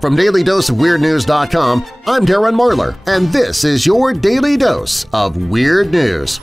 From DailyDoseOfWeirdNews.com, I'm Darren Marlar, and this is your Daily Dose of Weird News.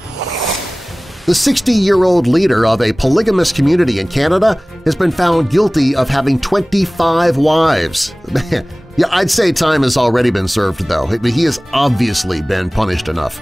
The 60-year-old leader of a polygamous community in Canada has been found guilty of having 25 wives. yeah, I'd say time has already been served, though. He has obviously been punished enough.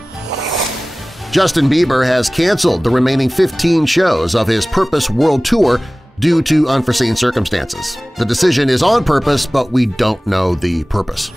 Justin Bieber has canceled the remaining 15 shows of his Purpose World Tour due to unforeseen circumstances. The decision is on purpose, but we don't know the purpose.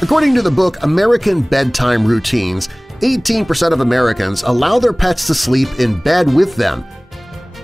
According to the book American Bedtime Routines, 18% of Americans allow their pets to sleep in bed with them.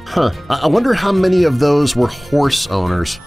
Huh, I wonder how many of those were horse owners.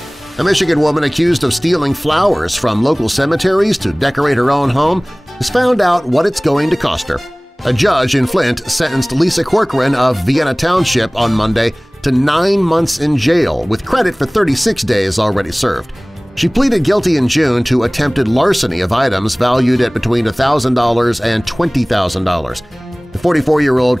A Michigan woman accused of stealing flowers from local cemeteries to decorate her own home has found out what it's going to cost her. A judge in Flint sentenced Lisa Corcoran of Vienna Township on Monday to nine months in jail with credit for 36 days already served. She pleaded guilty in June to attempted larceny of items valued at between $1,000 and $20,000. The 44-year-old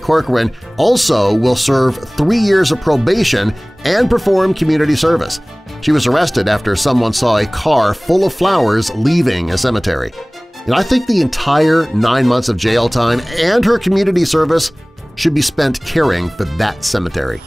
Corcoran also will serve three years of probation and perform community service. She was arrested after someone saw a car full of flowers leaving a cemetery. And I think the entire nine months of jail time and her community service should be spent caring for that cemetery.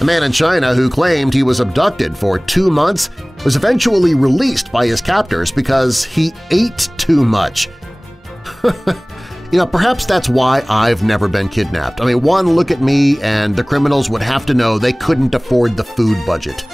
A man in China who claimed he was abducted for two months was eventually released by his captors because he ate too much. you know, perhaps that's why I've never been kidnapped. I mean, one look at me and the criminals would have to know they couldn't afford the food budget.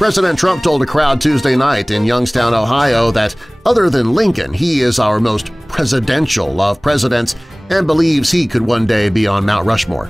President Trump told a crowd Tuesday night in Youngstown, Ohio that other than Lincoln, he is our most presidential of presidents and believes he could one day be on Mount Rushmore.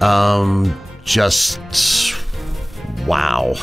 Um, just… wow.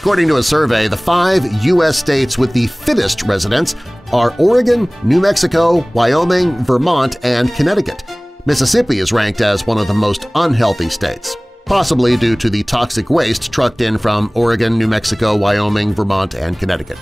According to a survey, the five U.S. states with the fittest residents are Oregon, New Mexico, Wyoming, Vermont, and Connecticut. Mississippi is ranked as one of the most unhealthy states possibly due to the toxic waste trucked in from Oregon, New Mexico, Wyoming, Vermont, and Connecticut.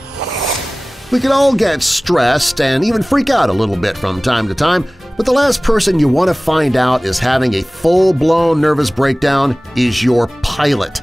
We can all get stressed and even freak out a little bit from time to time, but the last person you want to find out is having a full-blown nervous breakdown is your pilot.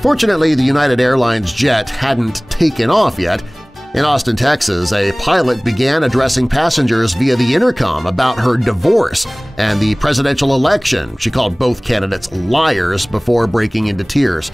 Fortunately, the United Airlines jet hadn't taken off yet, in Austin, Texas, a pilot began addressing passengers via the intercom about her divorce and the presidential election. She called both candidates liars before breaking into tears.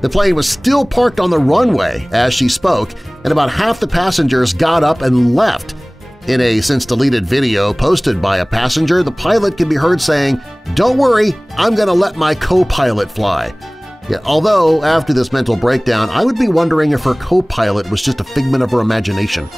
The plane was still parked on the runway as she spoke, and about half the passengers got up and left. In a since-deleted video posted by a passenger, the pilot can be heard saying, "'Don't worry, I'm going to let my co-pilot fly.' Yeah, although, after this mental breakdown, I would be wondering if her co-pilot was just a figment of her imagination.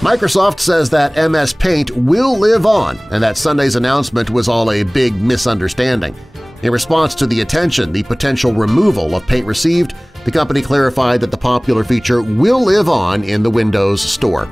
Microsoft says that MS Paint will live on and that Sunday's announcement was all a big misunderstanding. In response to the attention the potential removal of Paint received, the company clarified that the popular feature will live on in the Windows Store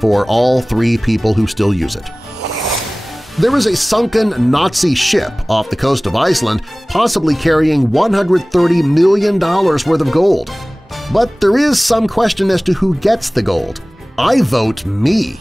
for all three people who still use it. There is a sunken Nazi ship off the coast of Iceland possibly carrying $130 million worth of gold. But there is some question as to who gets the gold. I vote me.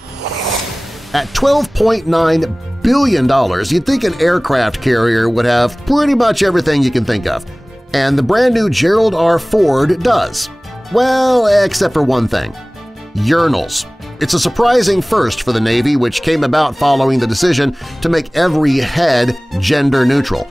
At $12.9 billion, you'd think an aircraft carrier would have pretty much everything you can think of. And the brand new Gerald R. Ford does. Well, except for one thing – urinals. It's a surprising first for the Navy which came about following the decision to make every head gender-neutral.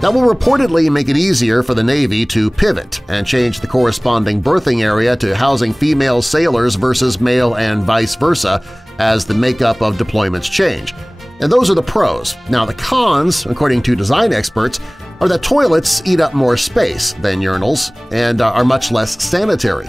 That will reportedly make it easier for the Navy to pivot and change the corresponding berthing area to housing female sailors versus male and vice versa as the makeup of deployments change. And those are the pros. Now the cons, according to design experts, are that toilets eat up more space than urinals and are much less sanitary.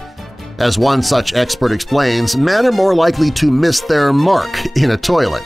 As one such expert explains, men are more likely to miss their mark in a toilet.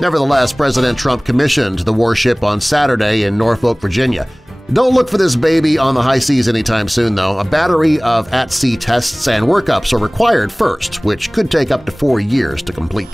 Nevertheless, President Trump commissioned the warship on Saturday in Norfolk, Virginia. Don't look for this baby on the high seas anytime soon, though. A battery of at-sea tests and workups are required first, which could take up to four years to complete.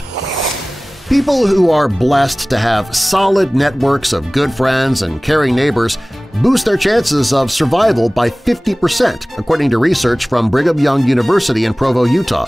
People who are blessed to have solid networks of good friends and caring neighbors boost their chances of survival by 50%, according to research from Brigham Young University in Provo, Utah.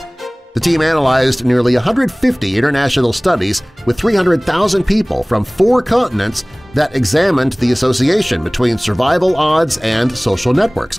The team analyzed nearly 150 international studies with 300,000 people from four continents that examined the association between survival odds and social networks.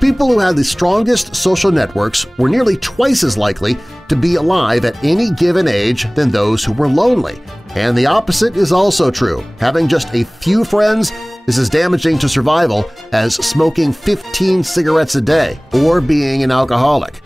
people who had the strongest social networks were nearly twice as likely to be alive at any given age than those who were lonely. And the opposite is also true. Having just a few friends is as damaging to survival as smoking 15 cigarettes a day or being an alcoholic.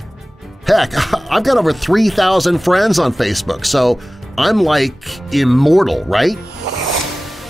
Heck, I've got over 3,000 friends on Facebook, so I'm like immortal, right?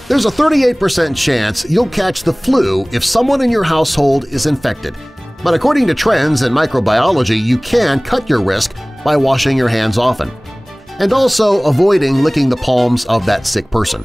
There's a 38% chance you'll catch the flu if someone in your household is infected, but according to trends in microbiology, you can cut your risk by washing your hands often, and also avoiding licking the palms of that sick person.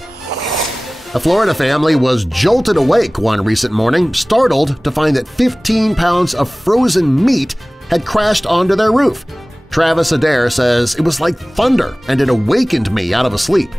A Florida family was jolted awake one recent morning, startled to find that 15 pounds of frozen meat had crashed onto their roof. Travis Adair says it was like thunder and it awakened me out of a sleep.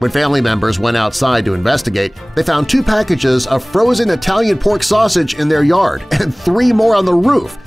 When family members went outside to investigate, they found two packages of frozen Italian pork sausage in their yard and three more on the roof.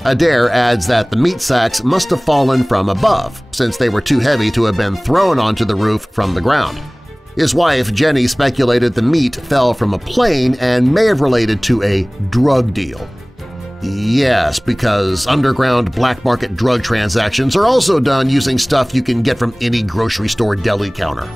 Adair adds that the meat sacks must have fallen from above, since they were too heavy to have been thrown onto the roof from the ground. His wife, Jenny, speculated the meat fell from a plane and may have related to a drug deal. Yes, because underground black market drug transactions are also done using stuff you can get from any grocery store deli counter.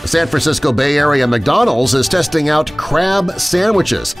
The San Francisco Bay Area McDonald's is testing out crab sandwiches.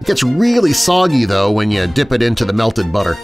It gets really soggy, though, when you dip it into the melted butter.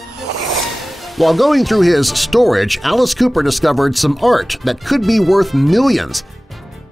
While going through his storage, Alice Cooper discovered some art that could be worth millions.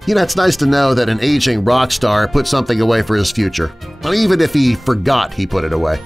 You know, it's nice to know that an aging rock star put something away for his future, even if he forgot he put it away.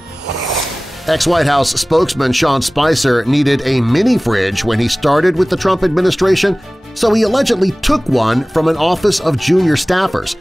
Ex-White House spokesman Sean Spicer needed a mini-fridge when he started with the Trump administration, so he allegedly took one from an office of junior staffers.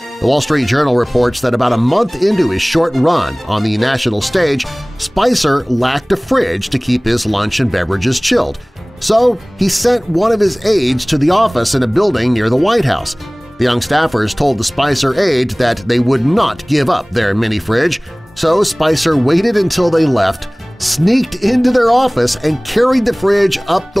The Wall Street Journal reports that about a month into his short run on the national stage, Spicer lacked a fridge to keep his lunch and beverages chilled, so he sent one of his aides to the office in a building near the White House. The young staffers told the Spicer aide that they would not give up their mini-fridge, so Spicer waited until they left, sneaked into their office, and carried the fridge up the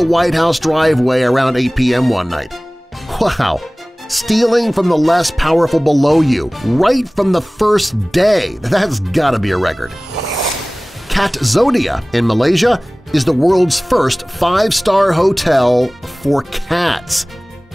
White House driveway around 8 p.m. one night. Wow! Stealing from the less powerful below you right from the first day – that's gotta be a record. Catzonia in Malaysia is the world's first five-star hotel for cats.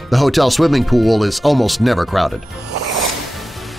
The hotel swimming pool is almost never crowded.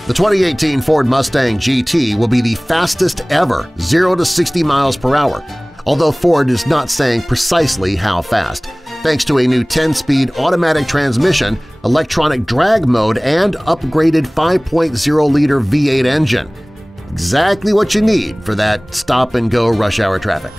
The 2018 Ford Mustang GT will be the fastest ever 0 to 60 miles per hour, although Ford is not saying precisely how fast, thanks to a new 10-speed automatic transmission, electronic drag mode, and upgraded 5.0-liter V8 engine. Exactly what you need for that stop-and-go rush hour traffic.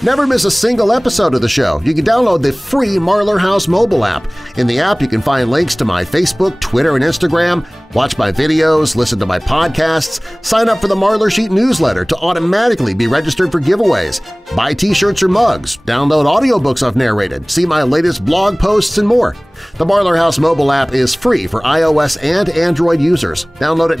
Never miss a single episode of the show. You can download the free Marlar House mobile app. In the app, you can find links to my Facebook, Twitter, and Instagram, watch my videos, listen to my podcasts, sign up for the Marlar Sheet newsletter to automatically be registered for giveaways, buy t-shirts or mugs, download audiobooks I've narrated, see my latest blog posts, and more. The Marlar House mobile app is free for iOS and Android users. Download it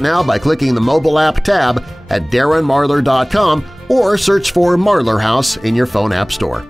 now by clicking the Mobile App tab at darrenmarlar.com or search for Marlar House in your phone app store.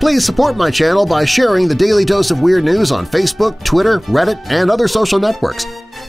Please support my channel by sharing the Daily Dose of Weird News on Facebook, Twitter, Reddit, and other social networks.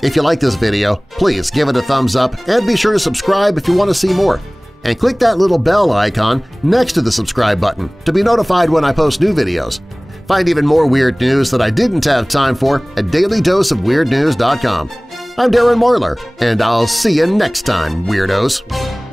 If you like this video, please give it a thumbs up and be sure to subscribe if you want to see more. And click that little bell icon next to the subscribe button to be notified when I post new videos. Find even more weird news that I didn't have time for at dailydoseofweirdnews.com. I'm Darren Marlar, and I'll see you next time, Weirdos!